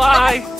Bye.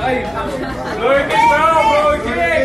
Ay! Lurking bro! Lurking!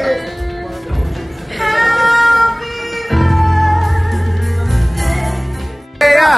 Kaya!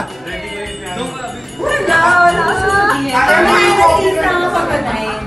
Wala, wala ko sasabihin. Ano yung nakikita ang pagkatayin?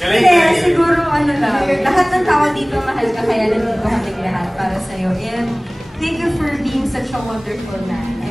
Kaya siguro ano lang, lahat ng tao dito mahal ka kaya nandito ka lahat para sa'yo. And thank you for being such a wonderful man.